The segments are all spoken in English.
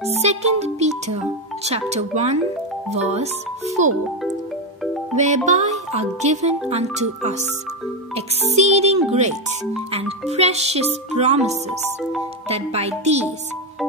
2 Peter chapter 1 verse 4 Whereby are given unto us exceeding great and precious promises that by these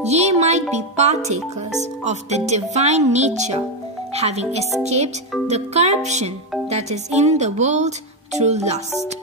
ye might be partakers of the divine nature having escaped the corruption that is in the world through lust.